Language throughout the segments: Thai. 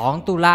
2 ตุลา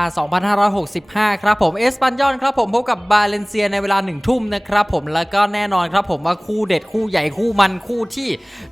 2565 ครับผมเอสปันยอนครับผมพบกับบาเลนเซียในเวลา 1 ทุ่มนะครับผมแล้วก็แน่นอนครับผมว่าคู่เด็ดคู่ใหญ่คู่มันคู่ที่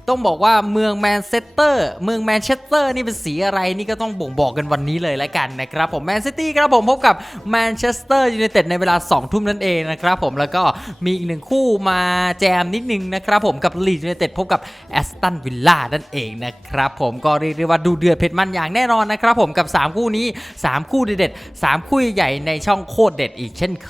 ต้องบอกว่าเมืองแมนเชสเตอร์เมืองแมนเชสเตอร์นี่เป็นสีอะไรนี่ก็ต้องบ่งบอกกันวันนี้เลยละกันนะครับผมแมนซิตี้ครับผมพบกับแมนเชสเตอร์ยูไนเต็ดในเวลา 2 ทุ่มนั่นเองนะครับผมแล้วก็มีอีกหนึ่งคู่มาแจมนิดนึงนะครับผมกับลีดยูไนเต็ดพบกับแอสตันวิลล่านั่นเองนะครับผมก็เรียกได้ว่าดูเดือดเผ็ดมันอย่างแน่นอนนะครับผมกับ 3 คู่นี้3 คู่เด็ดๆ3คู่ใหญ่ในช่องโคตรเด็ดอีกเช่นเค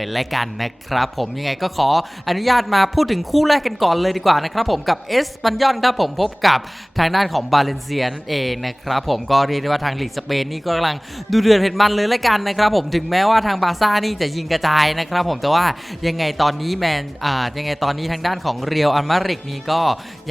ยและกันนะครับ ผมยังไงก็ขออนุญาตมาพูดถึงคู่แรกกันก่อนเลยดีกว่านะครับผมกับเอสปันยอนครับผมพบกับทางด้านของบาเลนเซียนั่นเองนะครับผมก็เรียกได้ว่าทางลีกสเปนนี่ก็กำลังดูเดือดเผ็ดมันเลยและกันนะครับผมถึงแม้ว่าทางบาซ่านี่จะยิงกระจายนะครับผมแต่ว่ายังไงตอนนี้แมนอ่ายังไงตอนนี้ทางด้านของเรียวอัลมาริกนี่ก็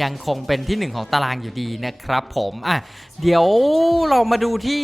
ยังคงเป็นที่หนึ่งของตารางอยู่ดีนะครับผมอะเดี๋ยวเรามาดูที่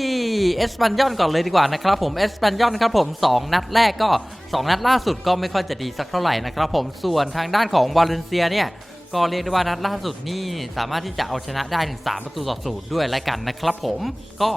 เอสปันยอนก่อนเลยดีกว่านะครับผมเอสเปนยอนครับผม 2 นัดแรกก็ 2 นัดล่าสุดก็ไม่ค่อยจะดีสักเท่าไหร่นะครับผมส่วนทางด้านของวาเลนเซียเนี่ยก็เรียกได้ว่านัดล่าสุดนี่สามารถที่จะเอาชนะได้ถึง 3 ประตูต่อศูนย์ด้วยแล้วกันนะครับผมก็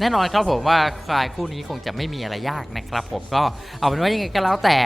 แน่นอนครับผมว่าคลายคู่นี้คงจะไม่มีอะไรยากนะครับผมก็เอาเป็นว่ายังไงก็แล้วแต่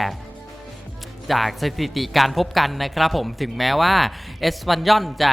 จากสถิติการพบกันนะครับผมถึงแม้ว่าเอสปันยอนจะ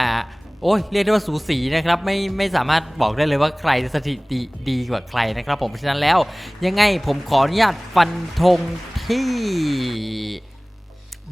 โอ้ยเรียกได้ว่าสูสีนะครับไม่ไม่สามารถบอกได้เลยว่าใครสถิติดีกว่าใครนะครับ ผมเพราะฉะนั้นแล้วยังไงผมขออนุญาตฟันธงที่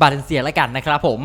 บาเลนเซียแล้วกันนะครับผม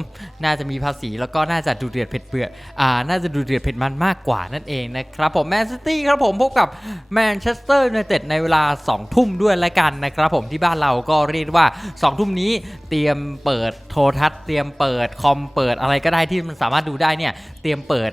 น่าจะมีภาษีแล้วก็น่าจะดูเดือดเผ็ดเปื่ออ่าน่าจะดูเดือดเผ็ดมันมากกว่านั่นเองนะครับผมแมนซิตี้ครับผมพบกับแมนเชสเตอร์ยูไนเต็ดในเวลา 2 ทุ่มด้วยแล้วกันนะครับผมที่บ้านเราก็เรียกว่า 2 ทุ่มนี้เตรียมเปิดโทรทัศน์เตรียมเปิดคอมเปิดอะไรก็ได้ที่มันสามารถดูได้เนี่ยเตรียมเปิด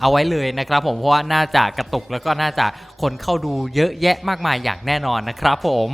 เอาไว้เลยนะครับผมเพราะว่าน่าจะกระตุกแล้วก็น่าจะคนเข้าดูเยอะแยะมากมายอย่างแน่นอนนะครับผม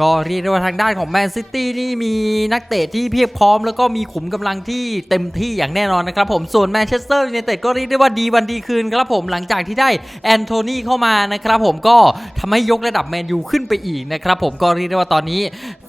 ก็เรียกได้ว่าทางด้านของแมนซิตี้นี่มีนักเตะที่เพียบพร้อม แล้วก็มีขุมกำลังที่เต็มที่อย่างแน่นอนนะครับผมส่วนแมนเชสเตอร์ยูไนเต็ดก็เรียกได้ว่าดีวันดีคืนครับผมหลังจากที่ได้แอนโทนีเข้ามานะครับผมก็ทำให้ยกระดับแมนยูขึ้นไปอีกนะครับผมก็เรียกได้ว่าตอนนี้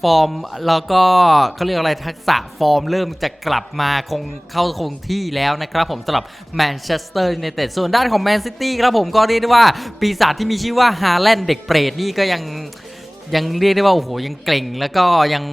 ฟอร์มแล้วก็เขาเรียกอะไรทักษะฟอร์มเริ่มจะกลับมาคงเข้าคงที่แล้วนะครับผมสำหรับแมนเชสเตอร์ยูไนเต็ดส่วนด้านของแมนซิตี้ครับผมก็เรียกได้ว่าปีศาจที่มีชื่อว่าฮาแลนด์เด็กเปรตนี่ก็ยัง ยังเรียกได้ว่าโอ้โหยังเกร่งแล้วก็ยัง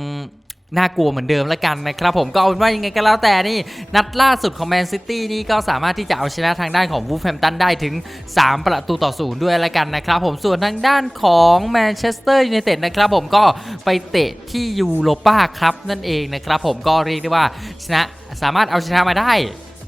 น่ากลัวเหมือนเดิมแล้วกันนะครับผมก็เอาเป็นว่ายังไงก็แล้วแต่นี่นัดล่าสุดของแมนซิตี้นี่ก็สามารถที่จะเอาชนะทางด้านของวูฟแฮมตันได้ถึง 3 ประตูต่อศูนย์ด้วยแล้วกันนะครับผมส่วนทางด้านของแมนเชสเตอร์ยูไนเต็ดนะครับผมก็ไปเตะที่ยูโรปาครับนั่นเองนะครับผมก็เรียกได้ว่าชนะสามารถเอาชนะมาได้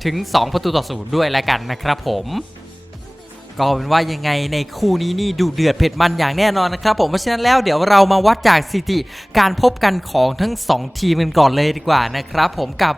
ถึง 2 ประตูต่อศูนย์ด้วยแล้วกันนะครับผม ก็เป็นว่ายังไงในคู่นี้นี่ดูเดือดเผ็ดมันอย่างแน่นอนนะครับผมเพราะฉะนั้นแล้วเดี๋ยวเรามาวัดจากสถิติการพบกันของทั้ง 2 ทีมกันก่อนเลยดีกว่านะครับผมกับ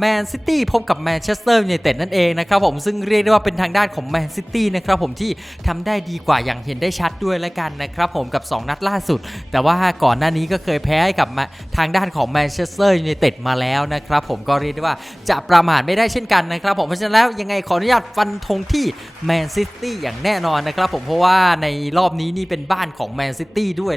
แมนซิตี้พบกับแมนเชสเตอร์ยูไนเต็ดนั่นเองนะครับผมซึ่งเรียกได้ว่าเป็นทางด้านของแมนซิตี้นะครับผมที่ทำได้ดีกว่าอย่างเห็นได้ชัดด้วยแล้วกันนะครับผมกับ 2 นัดล่าสุด แต่ว่าก่อนหน้านี้ก็เคยแพ้ให้กับทางด้านของแมนเชสเตอร์ยูไนเต็ดมาแล้วนะครับผมก็เรียกได้ว่าจะประมาทไม่ได้เช่นกันนะครับผมเพราะฉะนั้นแล้วยังไงขออนุญาตฟันธงที่แมนซิตี้อย่างแน่นอนนะครับผมเพราะว่าในรอบนี้นี่เป็นบ้านของแมนซิตี้ด้วย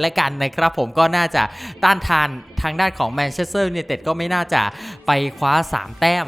และกันนะครับผมก็น่าจะต้านทาน ทางด้านของแมนเชสเตอร์ยูไนเต็ดก็ไม่น่าจะไปคว้า 3 แต้ม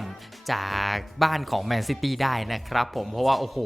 จากบ้านของแมนซิตี้ได้นะครับผมเพราะว่าโอ้โห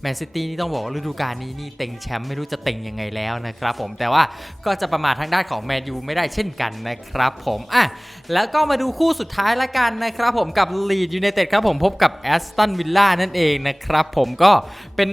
แมนซิตี้นี่ต้องบอกว่าฤดูกาลนี้นี่เต็งแชมป์ไม่รู้จะเต็งยังไงแล้วนะครับผมแต่ว่าก็จะประมาททางด้านของแมนยูไม่ได้เช่นกันนะครับผมอะแล้วก็มาดูคู่สุดท้ายละกันนะครับผมกับลีดยูไนเต็ดครับผมพบกับแอสตันวิลล่านั่นเองนะครับผมก็เป็น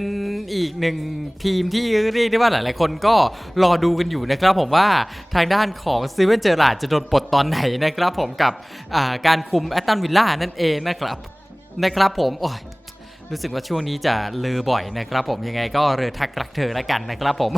อีกหนึ่งทีมที่เรียกได้ว่าหลาย ๆ คนก็รอดูกันอยู่นะครับผมว่าทางด้านของซีเวนเจอร์ลาดจะโดนปลดตอนไหนนะครับผมกับการคุมแอสตันวิลล่านั่นเองนะครับ นะครับผมโอ้ยรู้สึกว่าช่วงนี้จะเลอบ่อยนะครับ ผมยังไงก็เรือทักรักเธอแล้วกันนะครับผม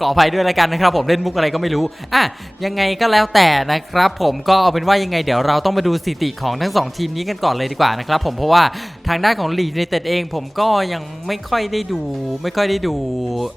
ขออภัยด้วยแล้วกันนะครับ ผมเล่นมุกอะไรก็ไม่รู้อะยังไงก็แล้วแต่นะครับ ผมก็เอาเป็นว่ายังไงเดี๋ยวเราต้องมาดูสถิติของทั้งสองทีมนี้กันก่อนเลยดีกว่านะครับ ผมเพราะว่าทางด้านของลีดในเต็ดเอง ผมก็ยังไม่ค่อยได้ดู ไม่ค่อยได้ดู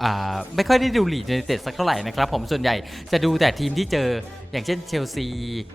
อ่าไม่ค่อยได้ดูลีดในเต็ดสักเท่าไหร่นะครับ ผมส่วนใหญ่จะดูแต่ทีมที่เจอ อย่างเช่นเชลซี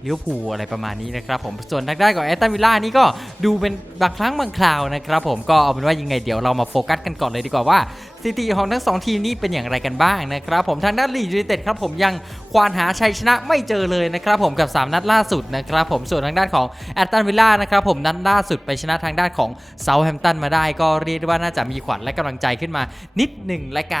ลิเวอร์พูลอะไรประมาณนี้นะครับผมส่วนทางด้านของแอตตันวิลล่านี่ก็ดูเป็นบางครั้งบางคราวนะครับผมก็เอาเป็นว่ายังไงเดี๋ยวเรามาโฟกัสกันก่อนเลยดีกว่าว่า สถิติของทั้งสองทีมนี้เป็นอย่างไรกันบ้างนะครับผมทางด้านลีดยูไนเต็ดครับผมยังควานหาชัยชนะไม่เจอเลยนะครับผมกับ 3 นัดล่าสุดนะครับผมส่วนทางด้านของแอตตันวิลล่านะครับผมนัดล่าสุดไปชนะทางด้านของเซาท์แฮมป์ตันมาได้ ก็เรียกได้ว่าน่าจะมีขวัญและกำลังใจขึ้นมานิดหนึ่งและกั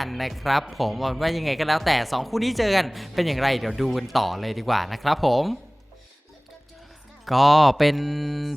นนะครับผมว่ายังไงก็แล้วแต่ 2 คู่นี้เจอกันเป็นอย่างไรเดี๋ยวดูกันต่อเลยดีกว่านะครับผม ก็เป็น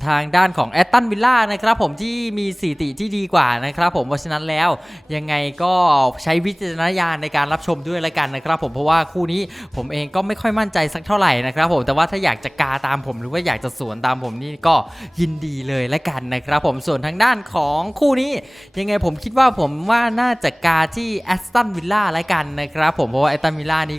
ทางด้านของแอตตันวิลล่านะครับผมที่มีสถิติที่ดีกว่านะครับผมเพราะฉะนั้นแล้วยังไงก็ใช้วิจารณญาณในการรับชมด้วยละกันนะครับผมเพราะว่าคู่นี้ผมเองก็ไม่ค่อยมั่นใจสักเท่าไหร่นะครับผมแต่ว่าถ้าอยากจะกาตามผมหรือว่าอยากจะสวนตามผมนี่ก็ยินดีเลยละกันนะครับผมส่วนทางด้านของคู่นี้ ยังไงผมคิดว่าผมว่าน่าจะกาที่แอสตันวิลล่าละกันนะครับผมเพราะว่าแอสตันวิลล่านี่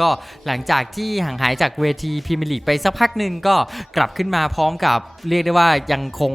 ก็หลังจากที่ห่างหายจากเวทีพรีเมียร์ลีกไปสักพักหนึ่งก็กลับขึ้นมาพร้อมกับเรียกได้ว่ายังคง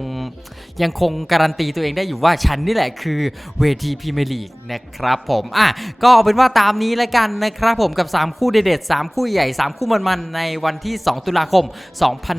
ยังคงการันตีตัวเองได้อยู่ว่าฉันนี่แหละคือเวทีพรีเมียร์ลีกนะครับผมอะก็เอาเป็นว่าตามนี้ละกันนะครับผมกับ 3 คู่เด็ดๆ3คู่ใหญ่ 3 คู่มันๆในวันที่ 2 ตุลาคม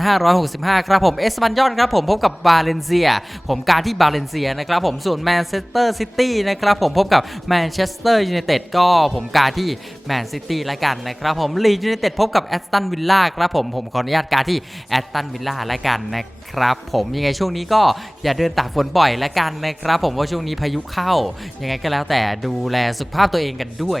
2565 ครับผมเอสปันยอนครับผมพบกับบาเลนเซีย ผมการที่บาเลนเซียนะครับผมส่วนแมนเชสเตอร์ซิตี้นะครับผมพบกับแมนเชสเตอร์ยูไนเต็ดก็ผมการที่แมนซิตี้ละกันนะครับผมลียูไนเต็ดพบกับแอสตันวิลล่าครับผมผมขออนุญาตการที่แอสตันวิลล่าละกันนะครับผมยังไงช่วงนี้ก็อย่าเดินตากฝนบ่อยและกันนะครับผมว่าช่วงนี้พายุเข้า ยังไงก็แล้วแต่ดูแลสุขภาพตัวเองกันด้วย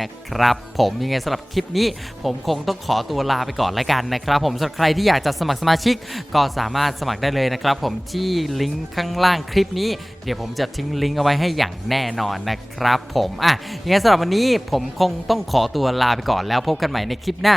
นะครับผมยังไงสำหรับคลิปนี้ ผมคงต้องขอตัวลาไปก่อนและกันนะครับผมสำหรับใครที่อยากจะสมัครสมาชิก ก็สามารถสมัครได้เลยนะครับผมที่ลิงก์ข้างล่างคลิปนี้ เดี๋ยวผมจะทิ้งลิงก์เอาไว้ให้อย่างแน่นอนนะครับผมอะยังไงสำหรับวันนี้ผมคงต้องขอตัวลาไปก่อนแล้วพบกันใหม่ในคลิปหน้า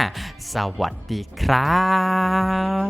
สวัสดีครั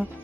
บ